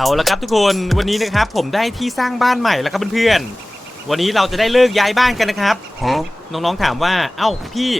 เอาละครับทุกคนวันนี้นะครับผมได้ที่สร้างบ้านใหม่แล้วครับเพื่อนๆวันนี้เราจะได้เลิกย้ายบ้านกันนะครับ Huh? น้องๆถามว่า เอ้าพี่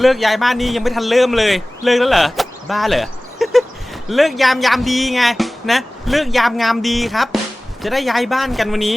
เลิกย้ายบ้านนี้ยังไม่ทันเริ่มเลย เลิกแล้วเหรอบ้าเหรอเลิกยามยามดีไงนะเลิกยามงามดีครับ จะได้ย้ายบ้านกันวันนี้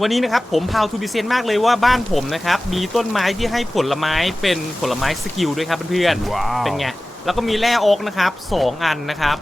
วันนี้นะครับผมพาวทูบิเซนมากเลยว่าบ้านผมนะครับมีต้นไม้ที่ให้ผลไม้เป็นผลไม้สกิลด้วยครับเพื่อนๆ Wow. เป็นไงแล้วก็มีแร่ออกนะครับสองอันนะครับ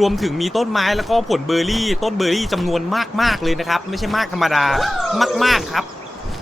รวมถึงมีต้นไม้แล้วก็ผลเบอร์รี่ ต้นเบอร์รี่จำนวนมากๆเลยนะครับ ไม่ใช่มากธรรมดามากๆครับ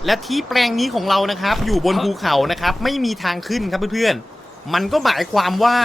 และที่แปลงนี้ของเรานะครับ อยู่บนภูเขานะครับ ไม่มีทางขึ้นครับเพื่อนๆ มันก็หมายความว่า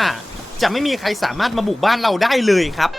จะไม่มีใครสามารถมาบุกบ้านเราได้เลยครับ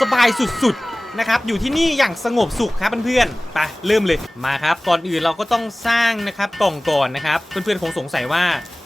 สบายสุดๆนะครับ อยู่ที่นี่อย่างสงบสุขครับเพื่อนๆไปเริ่มเลยมาครับ ก่อนอื่นเราก็ต้องสร้างนะครับกล่องก่อนนะครับ เพื่อนๆคงสงสัยว่า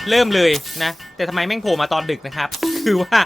เริ่มเลยนะ แต่ทำไมแม่งโผล่มาตอนดึกนะครับ คือว่า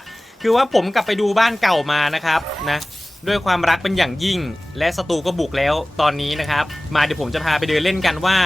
คือว่าผมกลับไปดูบ้านเก่ามานะครับนะด้วยความรักเป็นอย่างยิ่ง และศัตรูก็บุกแล้วตอนนี้นะครับ มาเดี๋ยวผมจะพาไปเดินเล่นกันว่า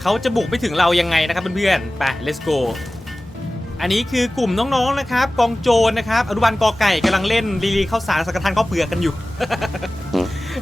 เขาจะบุกไปถึงเรายังไงนะครับเพื่อนๆไป let's go อันนี้คือกลุ่มน้องๆนะครับ กองโจรนะครับอนุบาลกอไก่กำลังเล่นลีลีข้าวสารสังกทานข้าวเปลือกกันอยู่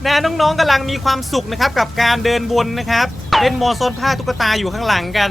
นะน้องๆกำลังมีความสุขนะครับกับการเดินวนนะครับ เล่นมอซอนผ้าตุ๊กตาอยู่ข้างหลังกัน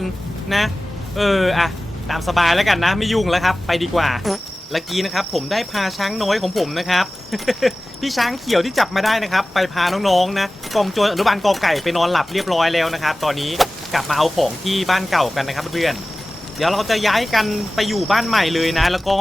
นะ เอออะตามสบายแล้วกันนะ ไม่ยุ่งแล้วครับ ไปดีกว่า เมื่อกี้นะครับผมได้พาช้างน้อยของผมนะครับ พี่ช้างเขียวที่จับมาได้นะครับ ไปพาน้องๆนะกองโจรอนุบาลกอไก่ไปนอนหลับเรียบร้อยแล้วนะครับ ตอนนี้กลับมาเอาของที่บ้านเก่ากันนะครับเพื่อนๆเดี๋ยวเราจะย้ายกันไปอยู่บ้านใหม่เลยนะ แล้วก็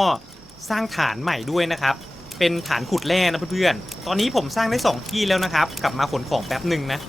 สร้างฐานใหม่ด้วยนะครับ เป็นฐานขุดแร่นะเพื่อนๆตอนนี้ผมสร้างได้ 2 ที่แล้วนะครับ กลับมาขนของแป๊บหนึ่งนะ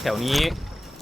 แถวนี้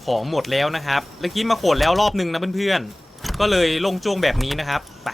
ของหมดแล้วนะครับเมื่อกี้มาขนแล้วรอบหนึ่งนะเพื่อนๆก็เลยลงโจงแบบนี้นะครับไป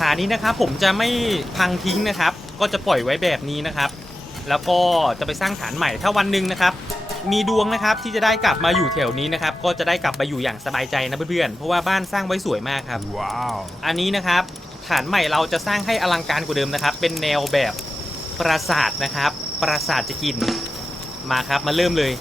ฐานนี้นะครับผมจะไม่พังทิ้งนะครับ ก็จะปล่อยไว้แบบนี้นะครับ แล้วก็จะไปสร้างฐานใหม่ถ้าวันหนึ่งนะครับ มีดวงนะครับที่จะได้กลับมาอยู่แถวนี้นะครับ ก็จะได้กลับมาอยู่อย่างสบายใจนะเพื่อนๆเพราะว่าบ้านสร้างไว้สวยมากครับ Wow. อันนี้นะครับฐานใหม่เราจะสร้างให้อลังการกว่าเดิมนะครับ เป็นแนวแบบปราสาทนะครับ ปราสาทจะกินมาครับมาเริ่มเลย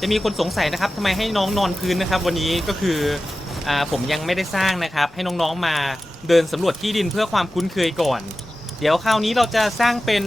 จะมีคนสงสัยนะครับทำไมให้น้องนอนพื้นนะครับ วันนี้ก็คืออา ผมยังไม่ได้สร้างนะครับ ให้น้องๆมาเดินสำรวจที่ดินเพื่อความคุ้นเคยก่อน เดี๋ยวคราวนี้เราจะสร้างเป็น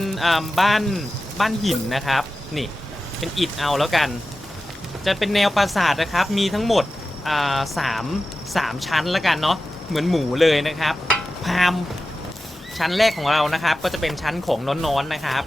บ้านบ้านหินนะครับ นี่เป็นอิฐเอาแล้วกัน จะเป็นแนวปราสาทนะครับ มีทั้งหมดสามสามชั้นแล้วกันเนาะเหมือนหมูเลยนะครับ พามชั้นแรกของเรานะครับ ก็จะเป็นชั้นของน้อนๆนะครับ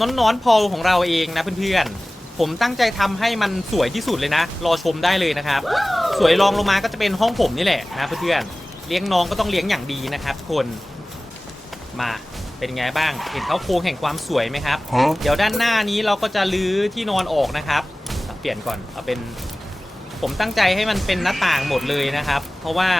น้อนๆพอลของเราเองนะเพื่อนๆ ผมตั้งใจทำให้มันสวยที่สุดเลยนะ รอชมได้เลยนะครับ สวยรองลงมาก็จะเป็นห้องผมนี่แหละนะเพื่อนๆเลี้ยงน้องก็ต้องเลี้ยงอย่างดีนะครับทุกคนมาเป็นไงบ้าง เห็นเขาโครงแห่งความสวยไหมครับ Huh? เดี๋ยวด้านหน้านี้เราก็จะลื้อที่นอนออกนะครับอะเปลี่ยนก่อนเอาเป็น ผมตั้งใจให้มันเป็นหน้าต่างหมดเลยนะครับ เพราะว่า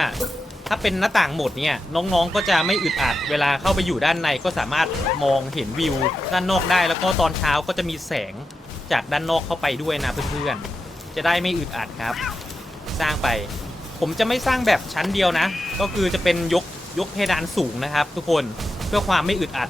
ถ้าเป็นหน้าต่างหมดเนี่ยน้องๆก็จะไม่อึดอัด เวลาเข้าไปอยู่ด้านในก็สามารถมองเห็นวิว ด้านนอกได้แล้วก็ตอนเช้าก็จะมีแสง จากด้านนอกเข้าไปด้วยนะเพื่อนๆ จะได้ไม่อึดอัดครับ สร้างไป ผมจะไม่สร้างแบบชั้นเดียวนะ ก็คือจะเป็นยกยกเพดานสูงนะครับ ทุกคนเพื่อความไม่อึดอัด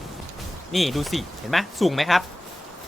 นี่ดูสิเห็นไหมสูงไหมครับ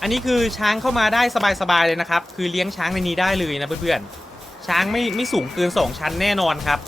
อันนี้คือช้างเข้ามาได้สบายๆเลยนะครับ คือเลี้ยงช้างในนี้ได้เลยนะเพื่อนๆ ช้างไม่ไม่สูงเกิน 2 ชั้นแน่นอนครับ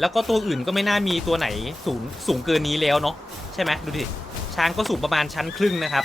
แล้วก็ตัวอื่นก็ไม่น่ามีตัวไหนสูงสูงเกินนี้แล้วเนาะใช่ไหมดูดิช้างก็สูงประมาณชั้นครึ่งนะครับ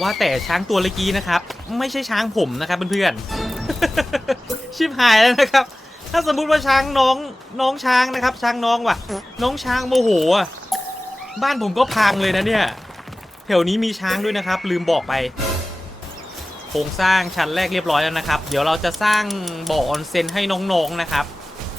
ว่าแต่ช้างตัวเล็กี้นะครับ ไม่ใช่ช้างผมนะครับเพื่อนๆชิบหายแล้วนะครับ ถ้าสมมุติว่าช้างน้องน้องช้างนะครับ ช้างน้องว่ะ น้องช้างโมโหอะบ้านผมก็พังเลยนะเนี่ยแถวนี้มีช้างด้วยนะครับ ลืมบอกไปโครงสร้างชั้นแรกเรียบร้อยแล้วนะครับ เดี๋ยวเราจะสร้างบ่อออนเซ็นให้น้องๆนะครับ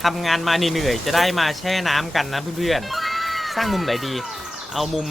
ทำงานมาเหนื่อยๆจะได้มาแช่น้ำกันนะเพื่อนๆ สร้างมุมไหนดี เอามุม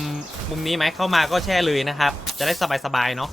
มุมนี้ไหมเข้ามาก็แช่เลยนะครับ จะได้สบายๆเนาะ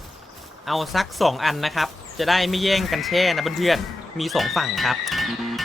เอาสัก 2 อันนะครับ จะได้ไม่แย่งกันแช่นะเพื่อนๆมี 2 ฝั่งครับ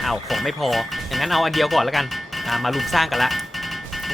เอาของไม่พออย่างนั้นเอาอันเดียวก่อนแล้วกันามาลุมสร้างกันละ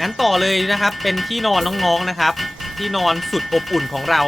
งั้นต่อเลยนะครับเป็นที่นอนน้องๆนะครับ ที่นอนสุดอบอุ่นของเรา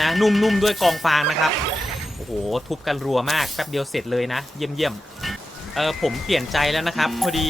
นะนุ่มๆด้วยกองฟางนะครับโอ้โหทุบกันรัวมากแป๊บเดียวเสร็จเลยนะ เยี่ยมๆเออผมเปลี่ยนใจแล้วนะครับ พอดี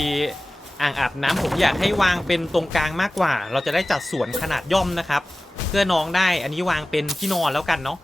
อ่างอาบน้ำผมอยากให้วางเป็นตรงกลางมากกว่า เราจะได้จัดสวนขนาดย่อมนะครับ เพื่อน้องได้อันนี้วางเป็นที่นอนแล้วกันเนาะ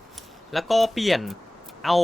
แล้วก็เปลี่ยนเอา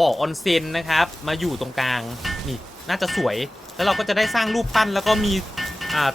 บ่อออนเซ็นนะครับ มาอยู่ตรงกลางนี่น่าจะสวย แล้วเราก็จะได้สร้างรูปปั้นแล้วก็มี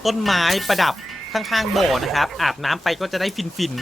ต้นไม้ประดับข้างๆบ่อนะครับ อาบน้ำไปก็จะได้ฟิน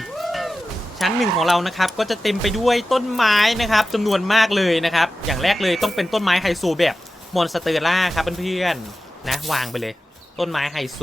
ๆชั้นหนึ่งของเรานะครับก็จะเต็มไปด้วยต้นไม้นะครับจำนวนมากเลยนะครับ อย่างแรกเลยต้องเป็นต้นไม้ไฮโซแบบมอนสเตอร่าครับเพื่อนๆ นะวางไปเลย ต้นไม้ไฮโซ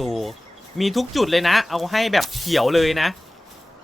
มีทุกจุดเลยนะ เอาให้แบบเขียวเลยนะ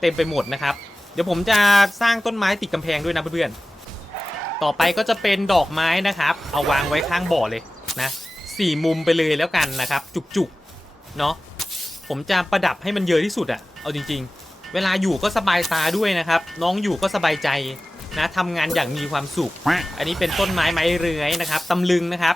เต็มไปหมดนะครับ เดี๋ยวผมจะสร้างต้นไม้ติดกำแพงด้วยนะเพื่อนๆต่อไปก็จะเป็นดอกไม้นะครับ เอาวางไว้ข้างบ่อเลยนะสี่มุมไปเลยแล้วกันนะครับ จุกๆเนาะผมจะประดับให้มันเยอะที่สุดอะเอาจริง ๆ เวลาอยู่ก็สบายตาด้วยนะครับ น้องอยู่ก็สบายใจนะทำงานอย่างมีความสุข อันนี้เป็นต้นไม้ไม้เรื้อยนะครับตำลึงนะครับ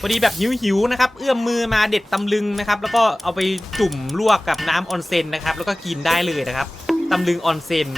พอดีแบบหิวๆนะครับ เอื้อมมือมาเด็ดตำลึงนะครับ แล้วก็เอาไปจุ่มลวกกับน้ำออนเซนนะครับ แล้วก็กินได้เลยนะครับตำลึงออนเซน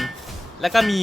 แล้วก็มี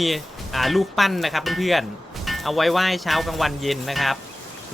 อ่ารูปปั้นนะครับเพื่อนๆเอาไว้ไหว้เช้ากลางวันเย็นนะครับ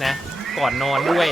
นะก่อนนอนด้วย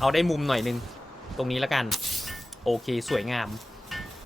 เอาได้มุมหน่อยนึง ตรงนี้แล้วกัน โอเคสวยงาม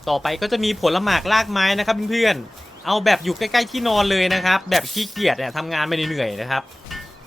ต่อไปก็จะมีผลหมากลากไม้นะครับเพื่อนๆเอาแบบอยู่ใกล้ๆที่นอนเลยนะครับ แบบขี้เกียจเนี่ยทำงานไม่เหนื่อยนะครับ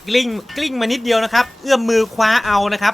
กลิ้งกลิ้งมานิดเดียวนะครับ เอื้อมมือคว้าเอานะครับ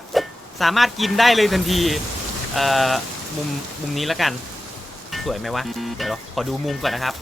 สามารถกินได้เลยทันทีเอ่อมุมมุมนี้แล้วกัน สวยไหมวะ เดี๋ยวเราขอดูมุมก่อนนะครับ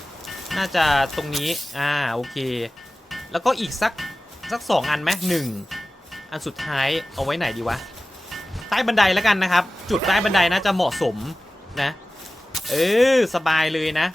น่าจะตรงนี้อ่าโอเค แล้วก็อีกสักสักสองอันไหมหนึ่งอันสุดท้ายเอาไว้ไหนดีวะ ใต้บันไดแล้วกันนะครับ จุดใต้บันไดน่าจะเหมาะสมนะ เออสบายเลยนะ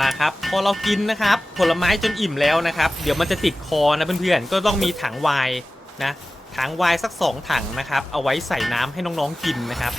มาครับ พอเรากินนะครับ ผลไม้จนอิ่มแล้วนะครับ เดี๋ยวมันจะติดคอนะเพื่อนๆ ก็ต้องมีถังไวน์นะ ถังไวน์สักสองถังนะครับ เอาไว้ใส่น้ำให้น้องๆกินนะครับ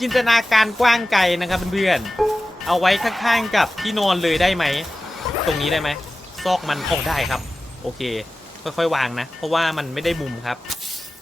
จินตนาการกว้างไกลนะครับเพื่อนๆ เอาไว้ข้างๆกับที่นอนเลยได้ไหม ตรงนี้ได้ไหม ซอกมันออกได้ครับ โอเค ค่อยๆวางนะ เพราะว่ามันไม่ได้มุมครับ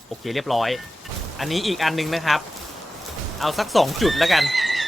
โอเคเรียบร้อย อันนี้อีกอันหนึงนะครับ เอาสักสองจุดแล้วกัน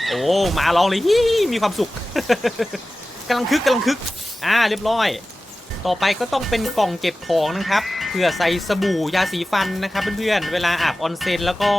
โอ้มาลองเลยฮิมีความสุขกำลังคึกกำลังคึก อ่าเรียบร้อย ต่อไปก็ต้องเป็นกล่องเก็บของนะครับเผื่อใส่สบู่ยาสีฟันนะครับเพื่อนๆเวลาอาบออนเซ็นแล้วก็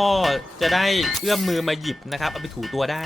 จะได้เอื้อมมือมาหยิบนะครับเอาไปถูตัวได้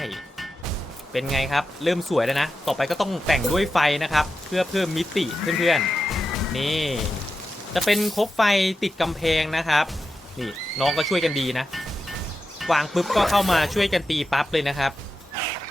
เป็นไงครับ เริ่มสวยแล้วนะ ต่อไปก็ต้องแต่งด้วยไฟนะครับ เพื่อเพิ่มมิติเพื่อนๆนี่ จะเป็นคบไฟติดกำแพงนะครับนี่น้องก็ช่วยกันดีนะวางปุ๊บก็เข้ามาช่วยกันตีปั๊บเลยนะครับ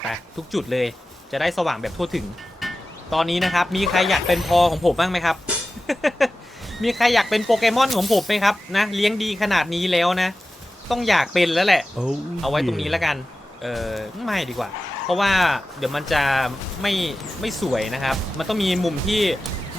ไปทุกจุดเลย จะได้สว่างแบบทั่วถึง ตอนนี้นะครับ มีใครอยากเป็นพอของผมบ้างไหมครับ มีใครอยากเป็นโปเกมอนของผมไหมครับนะเลี้ยงดีขนาดนี้แล้วนะ ต้องอยากเป็นแล้วแหละเอาไว้ตรงนี้แล้วกัน เออไม่ดีกว่า เพราะว่าเดี๋ยวมันจะไม่ไม่สวยนะครับ มันต้องมีมุมที่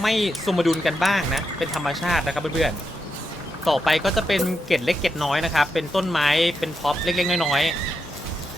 ไม่สมดุลกันบ้างนะ เป็นธรรมชาตินะครับเพื่อนๆต่อไปก็จะเป็นเกล็ดเล็กเกล็ดน้อยนะครับ เป็นต้นไม้เป็นพ็อปเล็กๆน้อยๆ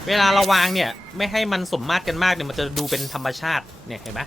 เวลาเราวางเนี่ย ไม่ให้มันสมมาตรกันมากเนี่ยมันจะดูเป็นธรรมชาติเนี่ยเห็นไหม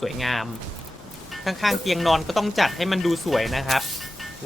สวยงาม ข้างๆเตียงนอนก็ต้องจัดให้มันดูสวยนะครับ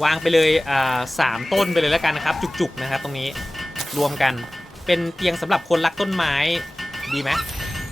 วางไปเลยอ่าสามต้นไปเลยแล้วกันนะครับ จุกๆนะครับ ตรงนี้รวมกันเป็นเตียงสำหรับคนรักต้นไม้ดีไหม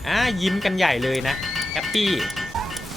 อ่ายิ้มกันใหญ่เลยนะแฮปปี้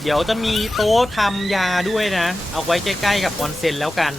เดี๋ยวจะมีโต๊ะทำยาด้วยนะ เอาไว้ใกล้ๆกับออนเซ็นแล้วกัน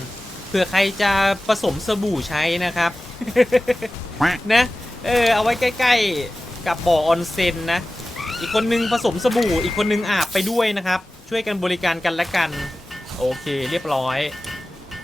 เผื่อใครจะผสมสบู่ใช้นะครับ นะ เออเอาไว้ใกล้ ๆ กับบ่อออนเซ็นนะ อีกคนนึงผสมสบู่ อีกคนนึงอาบไปด้วยนะครับ ช่วยกันบริการกันและกัน โอเคเรียบร้อย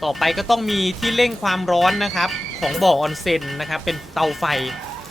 ต่อไปก็ต้องมีที่เร่งความร้อนนะครับ ของบ่อออนเซ็นนะครับ เป็นเตาไฟ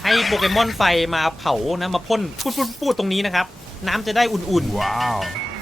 ให้โปเกมอนไฟมาเผานะมาพ่นพูดพูดพูดตรงนี้นะครับ น้ำจะได้อุ่นๆ ว้าว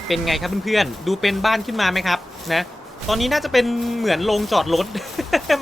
เป็นไงครับเพื่อนๆ ดูเป็นบ้านขึ้นมาไหมครับนะ ตอนนี้น่าจะเป็นเหมือนโรงจอดรถ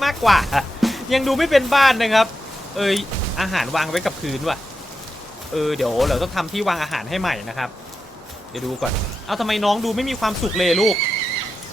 มากกว่า ยังดูไม่เป็นบ้านนะครับ เอย อาหารวางไว้กับพื้นว่ะ เออเดี๋ยวเราต้องทำที่วางอาหารให้ใหม่นะครับ เดี๋ยวดูก่อน เอาทำไมน้องดูไม่มีความสุขเลยลูก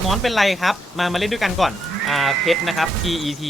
น้องเป็นไรครับ มามาเล่นด้วยกันก่อน อ่าเพชรนะครับ P E T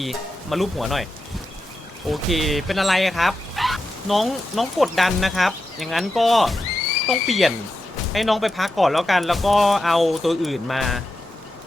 มารูปหัวหน่อย โอเค เป็นอะไรครับ น้องน้องกดดันนะครับ อย่างนั้นก็ต้องเปลี่ยนให้น้องไปพักก่อนแล้วกัน แล้วก็เอาตัวอื่นมา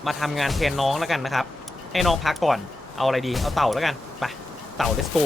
มาทำงานแทนน้องแล้วกันนะครับ ให้น้องพักก่อน เอาอะไรดี เอาเต่าแล้วกัน ไป เต่า let's go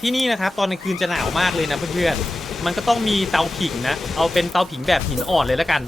ที่นี่นะครับตอนกลางคืนจะหนาวมากเลยนะเพื่อนๆ มันก็ต้องมีเตาผิงนะ เอาเป็นเตาผิงแบบหินอ่อนเลยแล้วกัน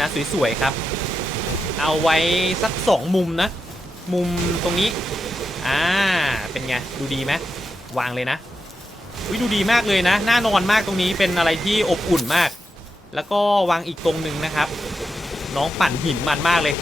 นะสวยๆครับ เอาไว้สักสองมุมนะ มุมตรงนี้ อ่า เป็นไง ดูดีไหมวางเลยนะวิดูดีมากเลยนะ น่านอนมากตรงนี้เป็นอะไรที่อบอุ่นมาก แล้วก็วางอีกตรงหนึ่งนะครับ น้องปั่นหินมันมากเลย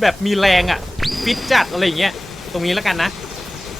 แบบมีแรงอะ่ะฟิตจัดอะไรเงี้ย ตรงนี้แล้วกันนะ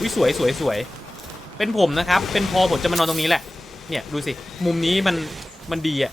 วิสวยสวยสวย เป็นผมนะครับ เป็นพอผมจะมานอนตรงนี้แหละ เนี่ยดูสิ มุมนี้มันมันดีอะ่ะ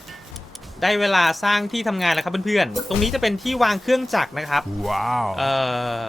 ได้เวลาสร้างที่ทำงานแล้วครับเพื่อนๆ ตรงนี้จะเป็นที่วางเครื่องจักรนะครับ Wow. เอ่อ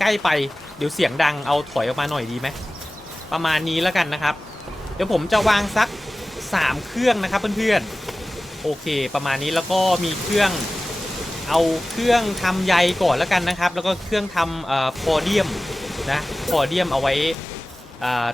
ใกล้ไปเดี๋ยวเสียงดังเอาถอยออกมาหน่อยดีไหมประมาณนี้แล้วกันนะครับ เดี๋ยวผมจะวางสัก 3 เครื่องนะครับเพื่อนๆโอเค ประมาณนี้แล้วก็มีเครื่องเอาเครื่องทำใยก่อนแล้วกันนะครับ แล้วก็เครื่องทำเอ่อโพเดียมนะโพเดียมเอาไว้เอ่อ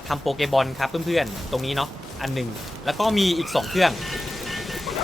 ทำโปเกบอลครับเพื่อนๆ ตรงนี้เนาะอันหนึ่งแล้วก็มีอีก 2 เครื่อง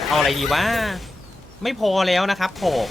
เอาอะไรดีว่าไม่พอแล้วนะครับของ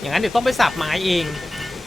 อย่างนั้นเดี๋ยวต้องไปสับไม้เอง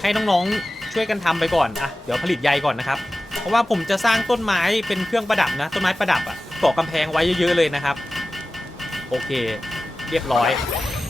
ให้น้องๆช่วยกันทำไปก่อนอะเดี๋ยวผลิตใยก่อนนะครับ เพราะว่าผมจะสร้างต้นไม้เป็นเครื่องประดับนะต้นไม้ประดับอะก่อกำแพงไว้เยอะๆเลยนะครับ โอเค เรียบร้อย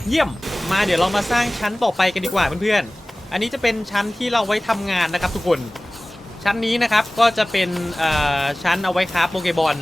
เยี่ยมมาเดี๋ยวเรามาสร้างชั้นต่อไปกันดีกว่าเพื่อนๆอันนี้จะเป็นชั้นที่เราไว้ทำงานนะครับทุกคน ชั้นนี้นะครับก็จะเป็นเอ่อชั้นเอาไว้ครับโปเกบอล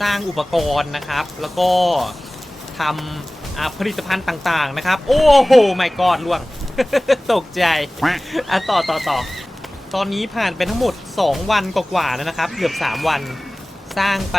สร้างอุปกรณ์นะครับ แล้วก็ทำอ่าผลิตภัณฑ์ต่างๆนะครับ โอ้โหไม่กอดล่วง ตกใจอะต่อต่อต่อตอนนี้ผ่านไปทั้งหมด 2 วันกว่าๆแล้วนะครับ เกือบ 3 วันสร้างไป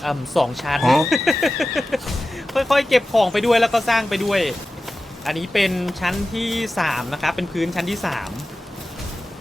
เอ่มสองชั้นฮะค่อยๆ เก็บของไปด้วยแล้วก็สร้างไปด้วย อันนี้เป็นชั้นที่ 3 นะครับ เป็นพื้นชั้นที่ 3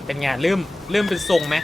เป็นไงเริ่มเริ่มเป็นทรงไหม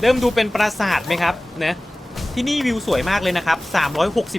เริ่มดูเป็นปราสาทไหมครับนะที่นี่วิวสวยมากเลยนะครับ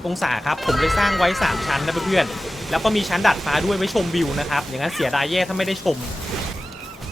360 องศาครับ ผมเลยสร้างไว้ 3 ชั้นนะเพื่อนๆ แล้วก็มีชั้นดัดฟ้าด้วยไว้ชมวิวนะครับ อย่างนั้นเสียดายแย่ถ้าไม่ได้ชม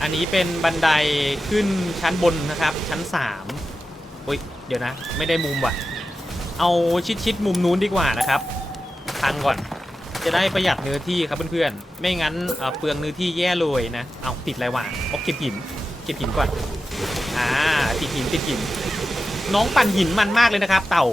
อันนี้เป็นบันไดขึ้นชั้นบนนะครับ ชั้น3โอ้ย เดี๋ยวนะ ไม่ได้มุมว่ะ เอาชิดชิดมุมนู้นดีกว่านะครับพังก่อน จะได้ประหยัดเนื้อที่ครับเพื่อนๆ ไม่งั้นเอ่อเปลืองเนื้อที่แย่เลยนะ เอาติดอะไรวะโอเก็บหิน ก็บหินก่อน อ่า ติดหินติดหิน น้องปั่นหินมันมากเลยนะครับ เต่า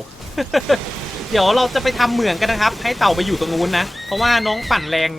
เดี๋ยวเราจะไปทำเหมืองกันนะครับ ให้เต่าไปอยู่ตรงนู้นนะ เพราะว่าน้องปั่นแรง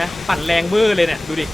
นะ ปั่นแรงเบอร์เลยเนี่ย ดูดิ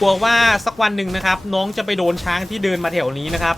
กลัวว่าสักวันหนึ่งนะครับ น้องจะไปโดนช้างที่เดินมาแถวนี้นะครับ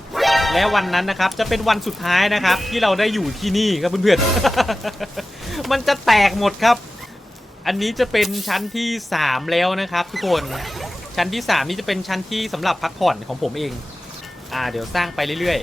และวันนั้นนะครับจะเป็นวันสุดท้ายนะครับ ที่เราได้อยู่ที่นี่ครับเพื่อนๆ มันจะแตกหมดครับ อันนี้จะเป็นชั้นที่ 3 แล้วนะครับ ทุกคน ชั้นที่ 3 นี่จะเป็นชั้นที่สำหรับพักผ่อนของผมเอง อ่า เดี๋ยวสร้างไปเรื่อย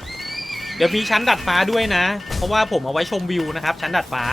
ๆ เดี๋ยวมีชั้นดัดฟ้าด้วยนะ เพราะว่าผมเอาไว้ชมวิวนะครับ ชั้นดัดฟ้า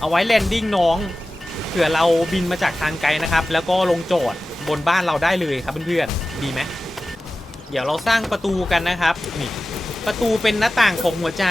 เอาไว้แลนดิ้งน้อง เผื่อเราบินมาจากทางไกลนะครับ แล้วก็ลงจอดบนบ้านเราได้เลยครับเพื่อนๆ ดีไหม เดี๋ยวเราสร้างประตูกันนะครับ นี่ ประตูเป็นหน้าต่างของหัวใจ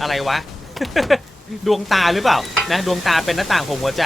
อะไรวะ ดวงตาหรือเปล่า นะ ดวงตาเป็นหน้าต่างของหัวใจ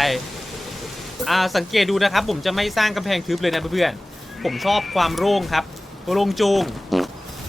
อ่าสังเกตดูนะครับ ผมจะไม่สร้างกำแพงทึบเลยนะเพื่อนๆผมชอบความโล่งครับโล่งโจุง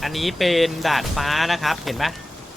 อันนี้เป็นดาดฟ้านะครับเห็นไหม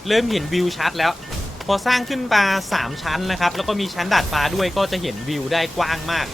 เริ่มเห็นวิวชัดแล้ว พอสร้างขึ้นมา3ชั้นนะครับ แล้วก็มีชั้นดาดฟ้าด้วยก็จะเห็นวิวได้กว้างมาก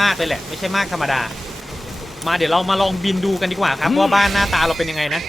มากๆเลยแหละ ไม่ใช่มากธรรมดา มาเดี๋ยวเรามาลองบินดูกันดีกว่าครับอืมว่าบ้านหน้าตาเราเป็นยังไงนะ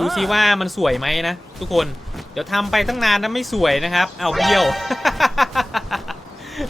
ดูซิว่ามันสวยไหมนะทุกคนเดี๋ยวทำไปตั้งนานนะไม่สวยนะครับ เอาเบี้ยว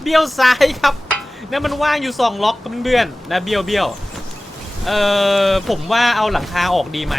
เบี้ยวซ้ายครับ นั่นมันว่างอยู่สองล็อกกับเพื่อนๆนะเบี้ยวเบี้ยวเอ่อผมว่าเอาหลังคาออกดีไหม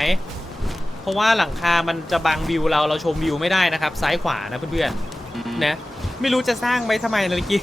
เพราะว่าหลังคามันจะบังวิวเราเราชมวิวไม่ได้นะครับ ซ้ายขวานะเพื่อนๆนะ ไม่รู้จะสร้างไว้ทำไมเลยเมื่อกี้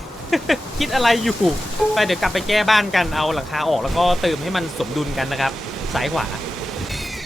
คิดอะไรอยู่ไปเดี๋ยวกลับไปแก้บ้านกันเอาหลังคาออกแล้วก็เติมให้มันสมดุลกันนะครับซ้ายขวา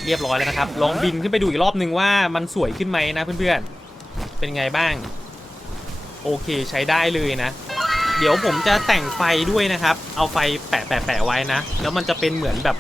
เรียบร้อยแล้วนะครับ ลองบินขึ้นไปดูอีกรอบนึงว่ามันสวยขึ้นไหมนะเพื่อนๆเป็นไงบ้าง โอเคใช้ได้เลยนะ เดี๋ยวผมจะแต่งไฟด้วยนะครับ เอาไฟแปะแปะแปะไว้นะ แล้วมันจะเป็นเหมือนแบบ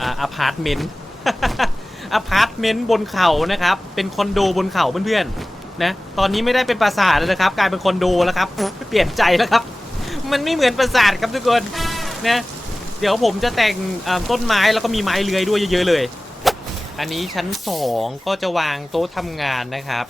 อาอพาร์ตเมนต์อพาร์ตเมนต์บนเขานะครับ เป็นคอนโดบนเขาเพื่อนๆนะ ตอนนี้ไม่ได้เป็นปราสาทแล้วนะครับ กลายเป็นคอนโดแล้วครับ เปลี่ยนใจแล้วครับ มันไม่เหมือนปราสาทครับทุกคนนะ เดี๋ยวผมจะแต่งต้นไม้แล้วก็มีไม้เลื้อยด้วยเยอะๆเลย อันนี้ชั้น 2 ก็จะวางโต๊ะทำงานนะครับ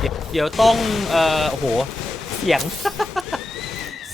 เดี๋ยวเดี๋ยวต้องเอ่อโอ้โหเสียง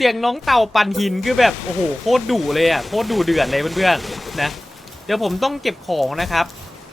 เสียงน้องเต่าปั่นหินคือแบบโอ้โหโคตรดุเลยอะโคตรดุเดือดเลยเพื่อนๆนะเดี๋ยวผมต้องเก็บของนะครับ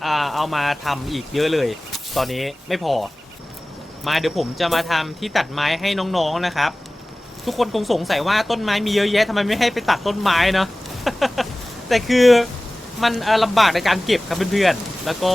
อ่าเอามาทำอีกเยอะเลย ตอนนี้ไม่พอ มาเดี๋ยวผมจะมาทำที่ตัดไม้ให้น้องๆนะครับ ทุกคนคงสงสัยว่าต้นไม้มีเยอะแยะทำไมไม่ให้ไปตัดต้นไม้เนาะแต่คือมันลำบากในการเก็บครับเพื่อนๆแล้วก็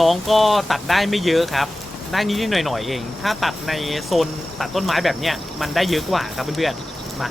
น้องก็ตัดได้ไม่เยอะครับ ได้นิดๆหน่อยๆเอง ถ้าตัดในโซนตัดต้นไม้แบบเนี้ยมันได้เยอะกว่าครับเพื่อนๆ มา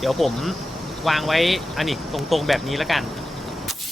เดี๋ยวผมวางไว้อันนี้ตรงๆแบบนี้แล้วกัน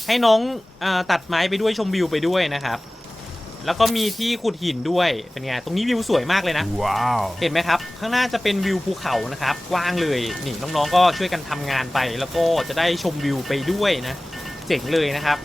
ให้น้องเออตัดไม้ไปด้วยชมวิวไปด้วยนะครับ แล้วก็มีที่ขุดหินด้วย เป็นไง ตรงนี้วิวสวยมากเลยนะ Wow. เห็นไหมครับ ข้างหน้าจะเป็นวิวภูเขานะครับ กว้างเลย นี่น้องๆก็ช่วยกันทำงานไป แล้วก็จะได้ชมวิวไปด้วยนะ เจ๋งเลยนะครับ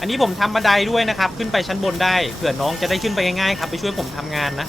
อันนี้ผมทำบันไดด้วยนะครับ ขึ้นไปชั้นบนได้เผื่อน้องจะได้ขึ้นไปง่ายๆครับ ไปช่วยผมทำงานนะ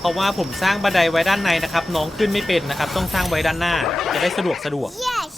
เพราะว่าผมสร้างบันไดไว้ด้านในนะครับ น้องขึ้นไม่เป็นนะครับ ต้องสร้างไว้ด้านหน้า จะได้สะดวกสะดวก Yes.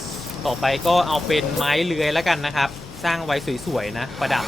ต่อไปก็เอาเป็นไม้เลื้อยแล้วกันนะครับ สร้างไว้สวยๆนะ ประดับ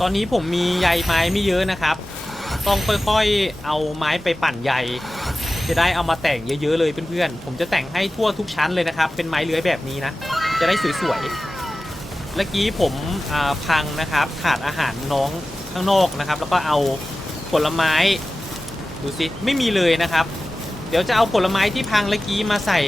ตอนนี้ผมมีใยไม้ไม่เยอะนะครับ ต้องค่อยๆเอาไม้ไปปั่นใยจะได้เอามาแต่งเยอะๆเลยเพื่อนๆ ผมจะแต่งให้ทั่วทุกชั้นเลยนะครับ เป็นไม้เลื้อยแบบนี้นะ จะได้สวยๆ เมื่อกี้ผมพังนะครับขาดอาหารน้องข้างนอกนะครับ แล้วก็เอาผลไม้ดูสิไม่มีเลยนะครับ เดี๋ยวจะเอาผลไม้ที่พังเมื่อกี้มาใส่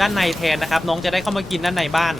ด้านในแทนนะครับ น้องจะได้เข้ามากินด้านในบ้าน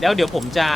แล้วเดี๋ยวผมจะ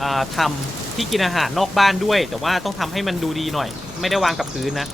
อ่าทำที่กินอาหารนอกบ้านด้วย แต่ว่าต้องทำให้มันดูดีหน่อย ไม่ได้วางกับพื้นนะ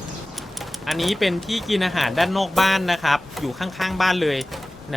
อันนี้เป็นที่กินอาหารด้านนอกบ้านนะครับ อยู่ข้างๆบ้านเลย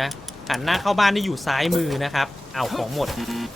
นะ หันหน้าเข้าบ้านนี่อยู่ซ้ายมือนะครับ เอาของหมด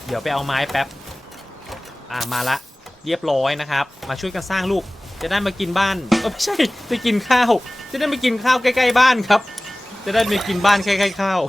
เดี๋ยวไปเอาไม้แป๊บ อ่ามาละ เรียบร้อยนะครับ มาช่วยกันสร้างลูก จะได้มากินบ้านเออไม่ใช่ จะกินข้าว จะได้มากินข้าวใกล้ ๆ บ้านครับ จะได้มากินบ้านใกล้ๆข้าว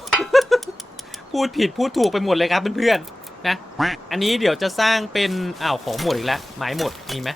พูดผิดพูดถูกไปหมดเลยครับเพื่อนๆนะ อันนี้เดี๋ยวจะสร้างเป็นอ้าวของหมดอีกแล้ว ไม้หมด มีไหม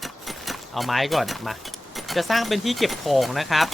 เอาไม้ก่อนมา จะสร้างเป็นที่เก็บของนะครับ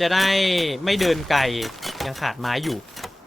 จะได้ไม่เดินไกลยังขาดไม้อยู่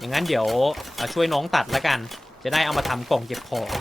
อย่างนั้นเดี๋ยวเอาช่วยน้องตัดแล้วกัน จะได้เอามาทำกล่องเก็บของ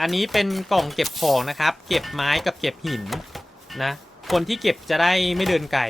อันนี้เป็นกล่องเก็บของนะครับ เก็บไม้กับเก็บหินนะ คนที่เก็บจะได้ไม่เดินไกล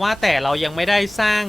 ว่าแต่เรายังไม่ได้สร้าง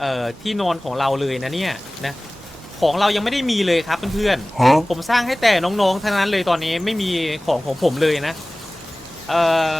เอ่อที่นอนของเราเลยนะเนี่ยนะของเรายังไม่ได้มีเลยครับเพื่อนๆ Huh? ผมสร้างให้แต่น้องๆทั้งนั้นเลยตอนนี้ไม่มีของของผมเลยนะ เอ่อ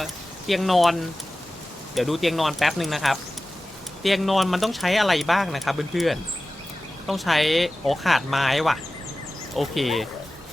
เตียงนอน เดี๋ยวดูเตียงนอนแป๊บหนึ่งนะครับ เตียงนอนมันต้องใช้อะไรบ้างนะครับเพื่อนๆ ต้องใช้โอขาดไม้ว่ะ โอเค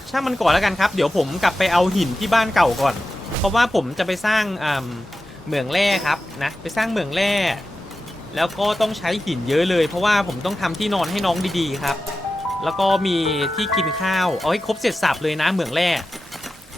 ช่างมันก่อนแล้วกันครับ เดี๋ยวผมกลับไปเอาหินที่บ้านเก่าก่อน เพราะว่าผมจะไปสร้างเหมืองแร่ครับนะ ไปสร้างเหมืองแร่ แล้วก็ต้องใช้หินเยอะเลย เพราะว่าผมต้องทำที่นอนให้น้องดีๆครับ แล้วก็มีที่กินข้าว เอาให้ครบเสร็จสับเลยนะเหมืองแร่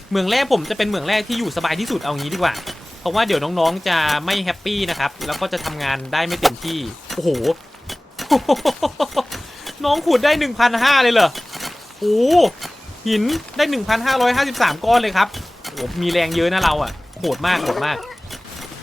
เหมืองแร่ผมจะเป็นเหมืองแร่ที่อยู่สบายที่สุดเอางี้ดีกว่า เพราะว่าเดี๋ยวน้องๆจะไม่แฮปปี้นะครับ แล้วก็จะทำงานได้ไม่เต็มที่ โอ้โห น้องขุดได้ 1,500 เลยเหรอ โอ้หหินได้ 1,553 ก้อนเลยครับโอ้มีแรงเยอะนะเราอะโหดมากโหดมาก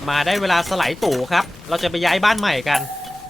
มาได้เวลาสไลด์ตู่ครับ เราจะไปย้ายบ้านใหม่กัน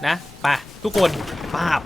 นะไปทุกคนป้าบ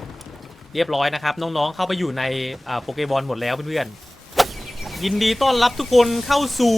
เรียบร้อยนะครับ น้องๆเข้าไปอยู่ในโปเกบอลหมดแล้วเพื่อนๆยินดีต้อนรับทุกคนเข้าสู่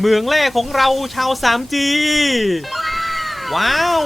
เมืองแรกของเราชาว 3G ว้าว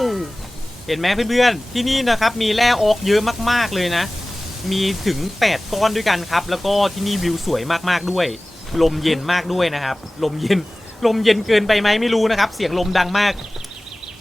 เห็นไหมเพื่อนๆ ที่นี่นะครับมีแร่ออกเยอะมากๆเลยนะ มีถึง 8 ก้อนด้วยกันครับ แล้วก็ที่นี่วิวสวยมากๆด้วย ลมเย็นมากด้วยนะครับ ลมเย็น ลมเย็นเกินไปไหมไม่รู้นะครับ เสียงลมดังมาก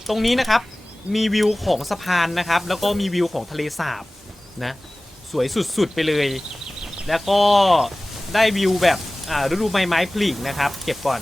ตรงนี้นะครับมีวิวของสะพานนะครับ แล้วก็มีวิวของทะเลสาบนะ สวยสุดๆไปเลย แล้วก็ได้วิวแบบฤดูใบไม้ผลินะครับ เก็บก่อน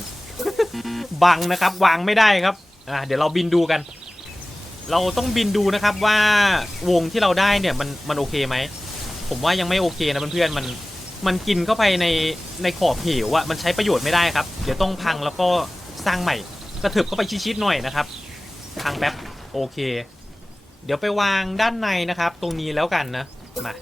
บังนะครับ วางไม่ได้ครับอ่าเดี๋ยวเราบินดูกัน เราต้องบินดูนะครับว่าวงที่เราได้เนี่ยมันมันโอเคไหมผมว่ายังไม่โอเคนะเพื่อนๆมันมันกินเข้าไปในในขอบเหวอะมันใช้ประโยชน์ไม่ได้ครับ เดี๋ยวต้องพังแล้วก็สร้างใหม่กระเถิบเข้าไปชิดๆหน่อยนะครับพังแป๊บโอเค เดี๋ยวไปวางด้านในนะครับ ตรงนี้แล้วกันนะมา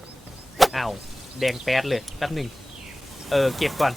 อ้าวแดงแป๊ดเลยแป๊บหนึ่งเออเก็บก่อน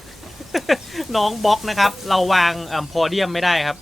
น้องบล็อกนะครับ เราวางอ่าพอเดียมไม่ได้ครับ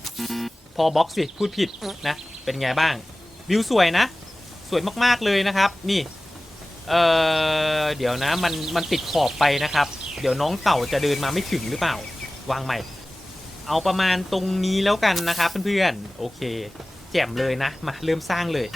พอบล็อกสิ พูดผิดนะ เป็นไงบ้าง วิวสวยนะ สวยมากๆเลยนะครับ นี่ เออเดี๋ยวนะ มัน มันติดขอบไปนะครับ เดี๋ยวน้องเต่าจะเดินมาไม่ถึงหรือเปล่า วางใหม่ เอาประมาณตรงนี้แล้วกันนะครับเพื่อนๆ โอเค แจ่มเลยนะ มาเริ่มสร้างเลย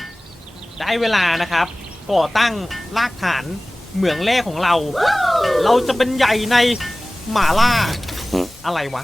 ได้เวลานะครับ ก่อตั้งรากฐานเหมืองแร่ของเรา เราจะเป็นใหญ่ใน หมาล่าอะไรวะ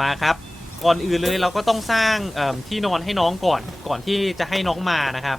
มาครับ ก่อนอื่นเลยเราก็ต้องสร้างเอิ่มที่นอนให้น้องก่อน ก่อนที่จะให้น้องมานะครับ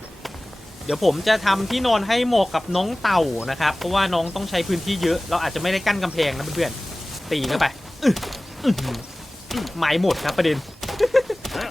เดี๋ยวผมจะทำที่นอนให้เหมาะกับน้องเต่านะครับ เพราะว่าน้องต้องใช้พื้นที่เยอะ เราอาจจะไม่ได้กั้นกำแพงนะเพื่อนๆ ตีเข้าไปอื้ออื้อหืออื้อไม้หมดครับประเด็น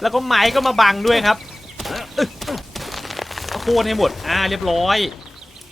แล้วก็ไม้ก็มาบังด้วยครับโค่นให้หมด อ่า เรียบร้อย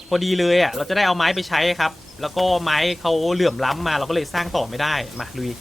พอดีเลยอะ เราจะได้เอาไม้ไปใช้ครับ แล้วก็ไม้เขาเหลื่อมล้ำมาเราก็เลยสร้างต่อไม่ได้มาลุย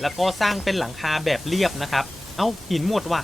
แล้วก็สร้างเป็นหลังคาแบบเรียบนะครับ เอ้าหินหมดว่ะ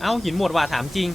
เอ้าหินหมดว่ะถามจริง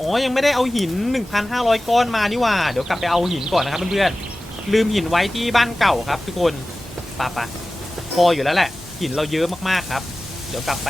อ๋อยังไม่ได้เอาหิน 1,500 ก้อนมานี่ว่าเดี๋ยวกลับไปเอาหินก่อนนะครับเพื่อนๆลืมหินไว้ที่บ้านเก่าครับ ทุกคนปะปะพออยู่แล้วแหละ หินเราเยอะมากๆครับ เดี๋ยวกลับไป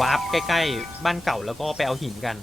วาร์ปใกล้ ๆ บ้านเก่าแล้วก็ไปเอาหินกัน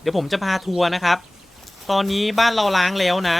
เดี๋ยวผมจะพาทัวร์นะครับ ตอนนี้บ้านเราล้างแล้วนะ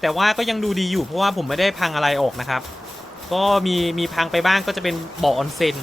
แต่ว่าก็ยังดูดีอยู่เพราะว่าผมไม่ได้พังอะไรออกนะครับ ก็มีมีพังไปบ้างก็จะเป็นบ่อออนเซน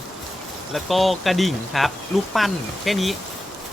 แล้วก็กระดิ่งครับรูปปั้นแค่นี้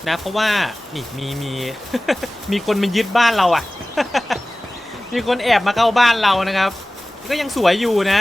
นะ เพราะว่านี่มีมีมีคนมายึดบ้านเราอะ มีคนแอบมาเข้าบ้านเรานะครับ ก็ยังสวยอยู่นะ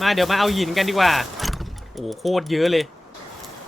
มาเดี๋ยวมาเอาหินกันดีกว่า โอ้โคตรเยอะเลย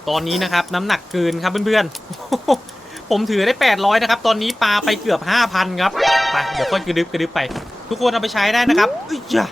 ตอนนี้นะครับน้ำหนักเกินครับเพื่อนๆ ผมถือได้ 800 นะครับ ตอนนี้ปลาไปเกือบ 5,000 ครับไปเดี๋ยวค่อยกระดึบกระดึบไป ทุกคนเอาไปใช้ได้นะครับอุ้ยจ้ะ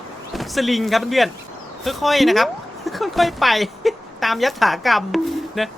สลิงครับเพื่อนๆค่อยๆนะครับ ค่อยๆไป ตามยถากรรมนะ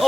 เอ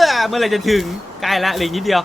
อเมื่อไหรจะถึงใกล้ละเหลืออกนิดเดียว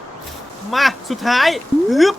มาสุดท้ายฮึบ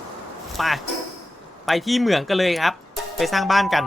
ไปไปที่เหมืองกันเลยครับ ไปสร้างบ้านกัน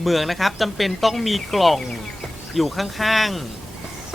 เหมืองนะครับจำเป็นต้องมีกล่องอยู่ข้างๆ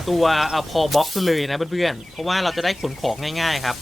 ตัวพอบ็อกซ์เลยนะเพื่อนๆ เพราะว่าเราจะได้ขนของง่ายๆครับ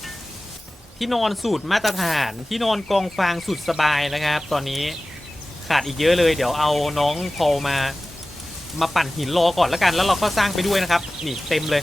ที่นอนสูตรมาตรฐานที่นอนกองฟางสุดสบายนะครับ ตอนนี้ขาดอีกเยอะเลย เดี๋ยวเอาน้องพอลมามาปั่นหินรอก่อนแล้วกัน แล้วเราก็สร้างไปด้วยนะครับ นี่เต็มเลย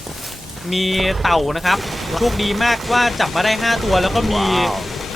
มีเต่านะครับโชคดีมากว่าจับมาได้ 5 ตัวแล้วก็มี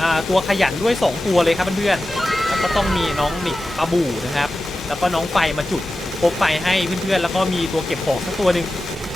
อ่าตัวขยันด้วย 2 ตัวเลยครับเพื่อนๆแล้วก็ต้องมีน้องนี่ปลาบูนะครับ แล้วก็น้องไฟมาจุดพบไฟให้เพื่อนๆแล้วก็มีตัวเก็บของสักตัวหนึ่ง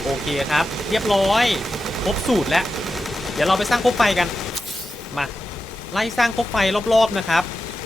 โอเคครับ เรียบร้อยครบสูตรแล้ว เดี๋ยวเราไปสร้างคบไฟกัน มา ไล่สร้างคบไฟรอบๆนะครับ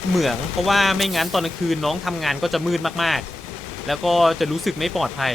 เหมืองเพราะว่าไม่งั้นตอนกลางคืนน้องทำงานก็จะมืดมากๆ แล้วก็จะรู้สึกไม่ปลอดภัย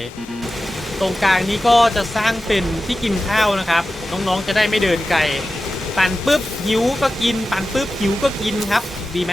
ตรงกลางนี้ก็จะสร้างเป็นที่กินข้าวนะครับ น้องๆจะได้ไม่เดินไกล ปั่นปุ๊บหิวก็กิน ปั่นปุ๊บหิวก็กินครับ ดีไหม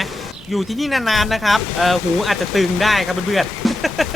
อยู่ที่นี่นานๆนะครับเออหูอาจจะตึงได้ครับเพื่อน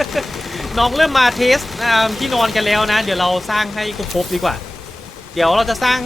ๆ น้องเริ่มมาเทสที่นอนกันแล้วนะ เดี๋ยวเราสร้างให้ครบดีกว่า เดี๋ยวเราจะสร้าง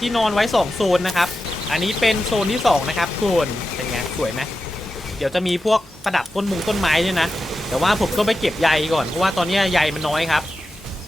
ที่นอนไว้ 2 โซนนะครับ อันนี้เป็นโซนที่ 2 นะครับคุณเป็นไงสวยไหมเดี๋ยวจะมีพวกประดับต้นมุงต้นไม้ด้วยนะ แต่ว่าผมต้องไปเก็บใยก่อนเพราะว่าตอนนี้ใยมันน้อยครับ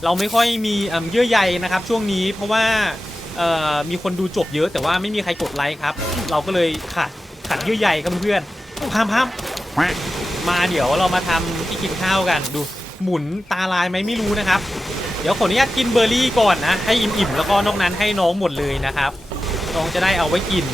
เราไม่ค่อยมีเยื่อใยนะครับ ช่วงนี้เพราะว่ามีคนดูจบเยอะแต่ว่าไม่มีใครกดไลค์ครับ เราก็เลยขาด ขาดเยื่อใยครับเพื่อนพามพามมาเดี๋ยวเรามาทำที่กินข้าวกันดูหมุนตาลายไหมไม่รู้นะครับ เดี๋ยวขออนุญาตกินเบอร์รี่ก่อนนะ ให้อิ่มๆแล้วก็นอกนั้นให้น้องหมดเลยนะครับ น้องจะได้เอาไว้กิน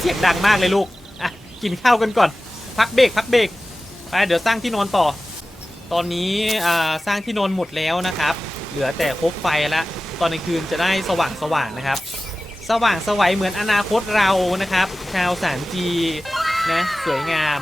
เสียงดังมากเลยลูกอะกินข้าวกันก่อน พักเบรกพักเบรกไปเดี๋ยวสร้างที่นอนต่อ ตอนนี้สร้างที่นอนหมดแล้วนะครับ เหลือแต่คบไฟละตอนกลางคืนจะได้สว่างสว่างนะครับ สว่างสวัยเหมือนอนาคตเรานะครับ ชาวสารจีนะสวยงาม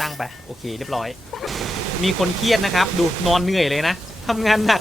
ตั้งไปโอเคเรียบร้อย มีคนเครียดนะครับ ดูนอนเหนื่อยเลยนะทำงานหนัก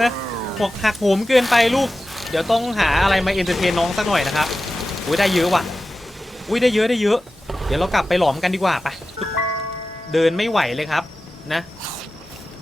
นะหกหักโหมเกินไปลูก เดี๋ยวต้องหาอะไรมาเอนเตอร์เทนน้องสักหน่อยนะครับอุ้ยได้เยอะว่ะอุ้ยได้เยอะได้เยอะ เดี๋ยวเรากลับไปหลอมกันดีกว่าไปเดินไม่ไหวเลยครับนะ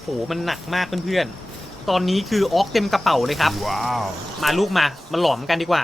โหมันหนักมากเพื่อนๆตอนนี้คือออกเต็มกระเป๋าเลยครับ Wow. มาลูกมา มาหลอมกันดีกว่า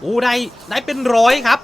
โอ้ได้ได้เป็นร้อยครับ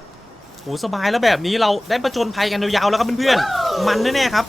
โหสบายแล้วแบบนี้เราได้ประจนภัยกันยาวๆแล้วครับเพื่อนๆมันแน่ๆครับ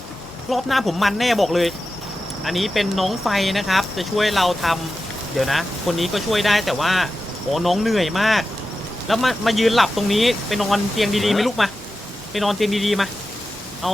รอบหน้าผมมันแน่บอกเลย อันนี้เป็นน้องไฟนะครับ จะช่วยเราทำเดี๋ยวนะ คนนี้ก็ช่วยได้แต่ว่าโอ้น้องเหนื่อยมาก แล้วมามายืนหลับตรงนี้ไปนอนเตียงดีๆไหมลูกมาไปนอนเตียงดีๆมา เอา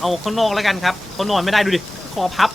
เอาข้างนอกแล้วกันครับเขานอนไม่ได้ดูดิคอพับ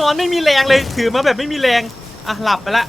นอนไม่มีแรงเลยถือมาแบบไม่มีแรงอะหลับไปละ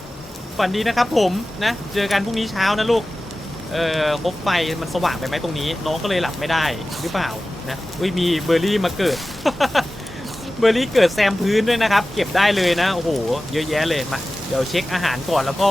ฝันดีนะครับผมนะ เจอกันพรุ่งนี้เช้านะลูก เอ่อคบไฟมันสว่างไปไหมตรงนี้ น้องก็เลยหลับไม่ได้หรือเปล่านะอุ้ยมีเบอร์รี่มาเกิด เบอร์รี่เกิดแซมพื้นด้วยนะครับ เก็บได้เลยนะโอ้โหเยอะแยะเลยมาเดี๋ยวเช็คอาหารก่อนแล้วก็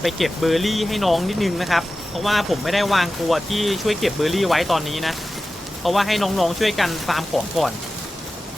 ไปเก็บเบอร์รี่ให้น้องนิดนึงนะครับ เพราะว่าผมไม่ได้วางตัวที่ช่วยเก็บเบอร์รี่ไว้ตอนนี้นะ เพราะว่าให้น้องๆช่วยกันฟาร์มของก่อน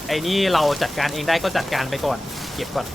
ไอ้นี่เราจัดการเองได้ก็จัดการไปก่อน เก็บก่อน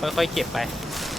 ค่อยๆเก็บไป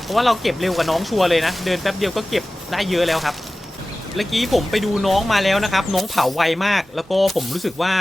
ราะว่าเราเก็บเร็วกว่าน้องชัวร์เลยนะ เดินแป๊บเดียวก็เก็บได้เยอะแล้วครับเมื่อกี้ผมไปดูน้องมาแล้วนะครับ น้องเผาไวมาก แล้วก็ผมรู้สึกว่า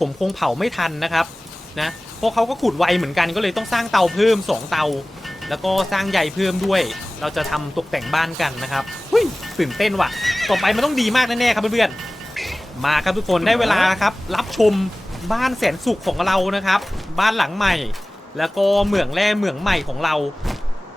ผมคงเผาไม่ทันนะครับนะเพราะเขาก็ขุดไวเหมือนกันก็เลยต้องสร้างเตาเพิ่ม 2 เตา แล้วก็สร้างใยเพิ่มด้วย เราจะทำตกแต่งบ้านกันนะครับหุ้ยตื่นเต้นว่ะ ต่อไปมันต้องดีมากแน่ๆครับเพื่อนๆมาครับทุกคนได้เวลาครับ รับชมบ้านแสนสุขของเรานะครับ บ้านหลังใหม่ แล้วก็เหมืองแร่เหมืองใหม่ของเรา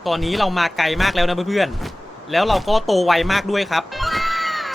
ตอนนี้เรามาไกลมากแล้วนะเพื่อนๆ แล้วเราก็โตไวมากด้วยครับ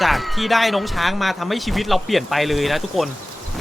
จากที่ได้น้องช้างมาทำให้ชีวิตเราเปลี่ยนไปเลยนะทุกคน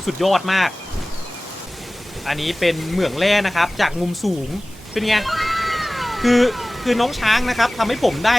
สุดยอดมาก อันนี้เป็นเหมืองแร่นะครับ จากมุมสูง เป็นไง คือคือน้องช้างนะครับทำให้ผมได้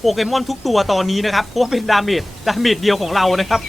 โปเกมอนทุกตัวตอนนี้นะครับ เพราะว่าเป็นดาเมจดาเมจเดียวของเรานะครับ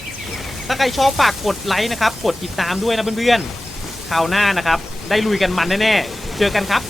ถ้าใครชอบฝากกดไลค์นะครับ กดติดตามด้วยนะเพื่อนๆ คราวหน้านะครับ ได้ลุยกันมันแน่ๆ เจอกันครับ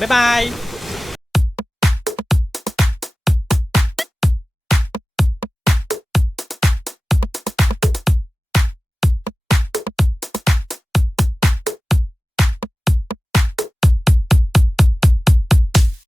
บ๊ายบาย